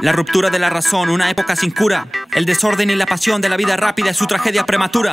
La ruptura de la razón, una época sin cura. El desorden y la pasión de la vida rápida es su tragedia prematura.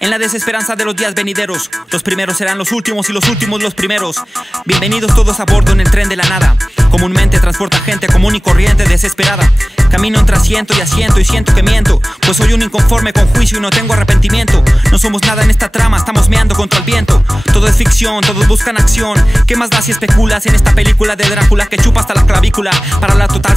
En la desesperanza de los días venideros, los primeros serán los últimos y los últimos los primeros. Bienvenidos todos a bordo en el tren de la nada. Comúnmente transporta gente común y corriente desesperada. Camino entre asiento y asiento y siento que miento, pues soy un inconforme con juicio y no tengo arrepentimiento. No somos nada en esta trama, estamos meando contra el viento. Todo es ficción, todos buscan acción. ¿Qué más da si especulas en esta película de Drácula que chupa hasta la clavícula para la total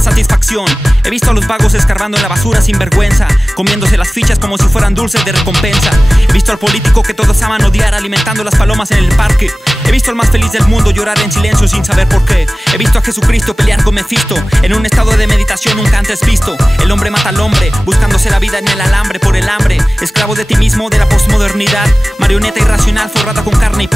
satisfacción? He visto a los vagos escarbando en la basura sin vergüenza, comiéndose las fichas como si fueran dulces de recompensa. He visto al político que todos aman odiar alimentando las palomas en el parque. He visto al más feliz del mundo llorar en silencio sin saber por qué. He visto a Jesucristo pelear con Mefisto en un estado de meditación nunca antes visto. El hombre mata al hombre, buscándose la vida en el alambre por el hambre. Esclavo de ti mismo, de la posmodernidad. Marioneta irracional forrada con carne y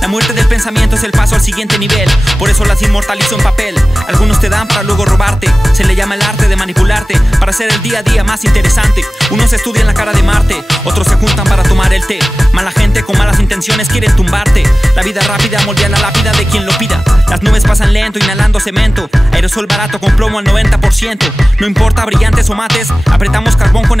La muerte del pensamiento es el paso al siguiente nivel. Por eso las inmortalizo en papel. Algunos te dan para luego robarte. Se le llama el arte manipularte para hacer el día a día más interesante. Unos estudian la cara de Marte, otros se juntan para tomar el té. Mala gente con malas intenciones quieren tumbarte. La vida rápida moldea la lápida de quien lo pida. Las nubes pasan lento inhalando cemento. Aerosol barato con plomo al 90%. No importa brillantes o mates, apretamos carbón con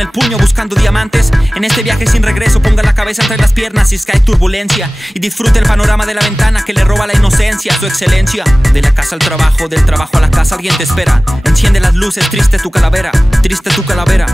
el puño buscando diamantes. En este viaje sin regreso ponga la cabeza entre las piernas si es que hay turbulencia. Y disfrute el panorama de la ventana que le roba la inocencia, su excelencia. De la casa al trabajo, del trabajo a la casa alguien te espera. Enciende las luces, triste tu calavera, triste tu calavera.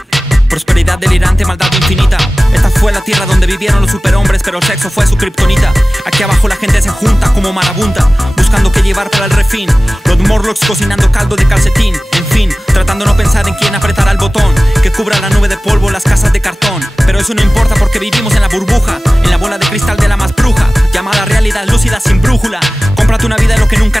Prosperidad delirante, maldad infinita. Esta fue la tierra donde vivieron los superhombres, pero el sexo fue su kriptonita. Aquí abajo la gente se junta como marabunta, buscando qué llevar para el refín. Los Morlocks cocinando caldo de calcetín. En fin, tratando no pensar en quién apretará el botón que cubra la nube de polvo, las casas de cartón. Pero eso no importa porque vivimos en la burbuja, en la bola de cristal de la más bruja, llamada realidad lúcida sin brújula. Cómprate una vida lo que nunca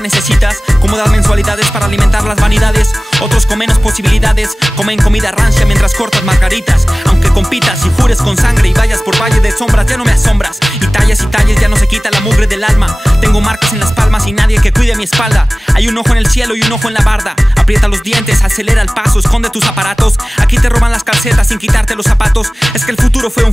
necesitas, cómodas mensualidades para alimentar las vanidades. Otros con menos posibilidades comen comida rancia mientras cortas margaritas. Aunque compitas y jures con sangre y vayas por valle de sombras, ya no me asombras. Y talles y talles, ya no se quita la mugre del alma. Tengo marcas en las palmas y nadie que cuide mi espalda. Hay un ojo en el cielo y un ojo en la barda. Aprieta los dientes, acelera el paso, esconde tus aparatos. Aquí te roban las calcetas sin quitarte los zapatos. Es que el futuro fue un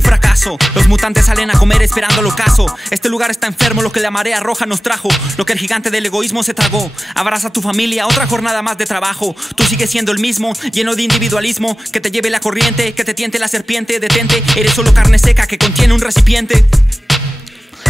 fracaso. Los mutantes salen a comer esperando el ocaso. Este lugar está enfermo, lo que la marea roja nos trajo. Lo que el gigante del egoísmo se tragó. Abraza a tu familia, otra jornada más de trabajo. Tú sigues siendo el mismo, lleno de individualismo. Que te lleve la corriente, que te tiente la serpiente. Detente, eres solo carne seca que contiene un recipiente.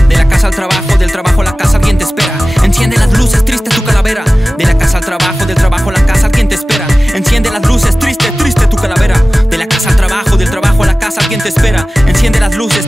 De la casa al trabajo, del trabajo a la casa, alguien te espera. Enciende las luces, triste tu calavera. De la casa al trabajo, del trabajo a la casa, alguien te espera. Enciende las luces, triste, triste tu calavera. De la casa al trabajo, del trabajo a la casa, alguien te espera. Enciende las luces,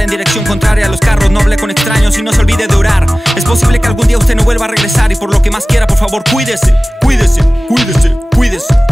en dirección contraria a los carros, no hable con extraños y no se olvide de orar. Es posible que algún día usted no vuelva a regresar y por lo que más quiera, por favor, cuídese, cuídese, cuídese, cuídese.